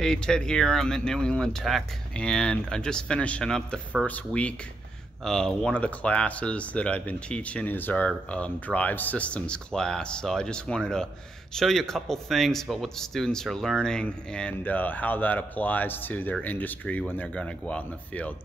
Hey, Ted here. I'm at New England Tech and I'm just finishing up the first week. Uh, one of the classes that I've been teaching is our um, drive systems class. So I just wanted to show you a couple things about what the students are learning and uh, how that applies to their industry when they're going to go out in the field.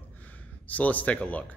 So let's take a look.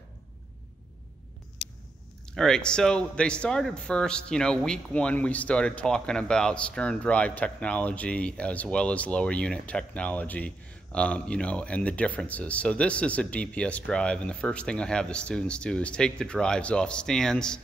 All right, so they started first, you know, week one, we started talking about stern drive technology as well as lower unit technology, um, you know, and the differences. So this is a DPS drive, and the first thing I have the students do is take the drives off stands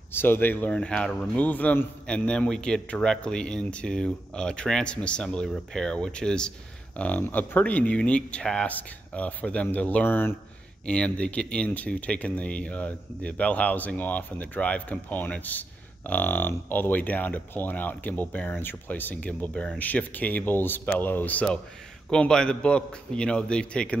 so they learn how to remove them, and then we get directly into uh, transom assembly repair, which is um, a pretty unique task uh, for them to learn and they get into taking the, uh, the bell housing off and the drive components um, all the way down to pulling out gimbal bearings, replacing gimbal bearings, shift cables, bellows. So going by the book, you know, they've taken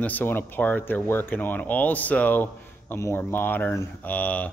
this one apart. They're working on also a more modern uh,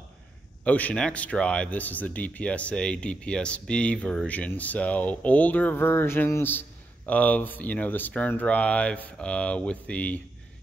Ocean X drive. This is the DPSA, DPSB version. So older versions of, you know, the stern drive uh, with the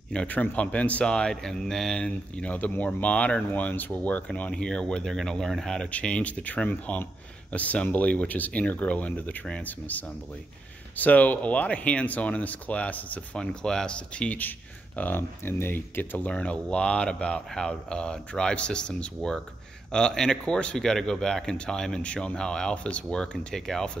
you know, trim pump inside, and then, you know, the more modern ones we're working on here where they're gonna learn how to change the trim pump assembly, which is integral into the transom assembly. So a lot of hands-on in this class. It's a fun class to teach, um, and they get to learn a lot about how uh, drive systems work. Uh, and of course, we got to go back in time and show them how alphas work and take alpha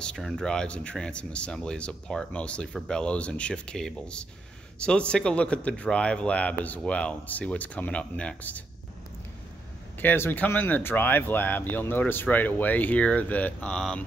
stern drives and transom assemblies apart, mostly for bellows and shift cables. So let's take a look at the drive lab as well, see what's coming up next. Okay, as we come in the drive lab, you'll notice right away here that um,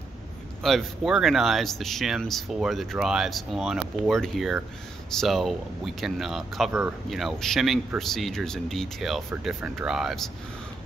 I've organized the shims for the drives on a board here so we can uh, cover, you know, shimming procedures in detail for different drives.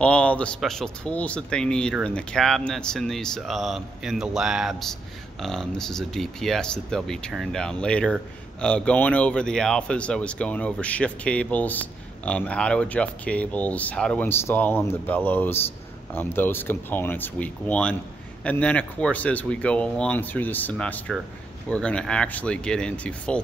All the special tools that they need are in the cabinets in these uh, in the labs. Um, this is a DPS that they'll be turned down later. Uh, going over the alphas, I was going over shift cables, um, how to adjust cables, how to install them, the bellows, um, those components week one. And then of course, as we go along through the semester, we're gonna actually get into full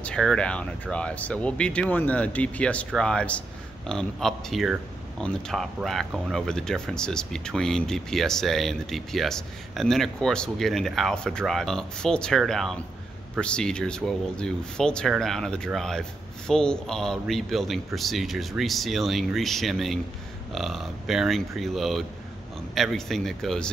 teardown of drives. So we'll be doing the DPS drives um, up here on the top rack going over the differences between DPSA and the DPS. And then of course we'll get into alpha drive, uh, full teardown procedures where we'll do full teardown of the drive, full uh, rebuilding procedures, resealing, reshimming, uh, bearing preload, um, everything that goes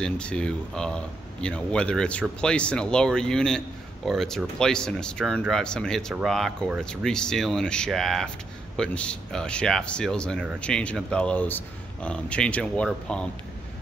into, uh, you know, whether it's replacing a lower unit or it's replacing a stern drive, someone hits a rock, or it's resealing a shaft, putting uh, shaft seals in it, or changing a bellows, um, changing a water pump,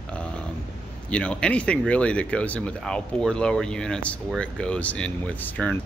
um, you know, anything really that goes in with outboard lower units or it goes in with stern.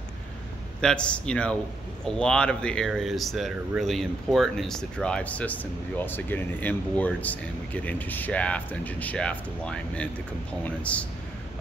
That's, you know, a lot of the areas that are really important is the drive system. We also get into inboards and we get into shaft, engine shaft alignment, the components,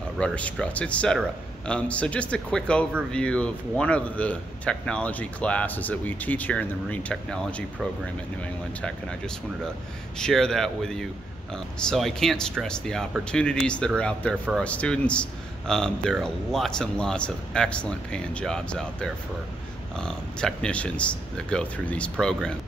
uh, rudder struts, etc. Um, so just a quick overview of one of the technology classes that we teach here in the Marine Technology program at New England Tech, and I just wanted to share that with you. Um, so I can't stress the opportunities that are out there for our students. Um, there are lots and lots of excellent paying jobs out there for um, technicians that go through these programs.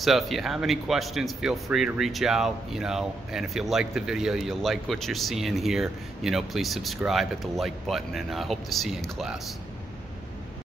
So if you have any questions, feel free to reach out, you know, and if you like the video, you like what you're seeing here, you know, please subscribe at the like button and I hope to see you in class.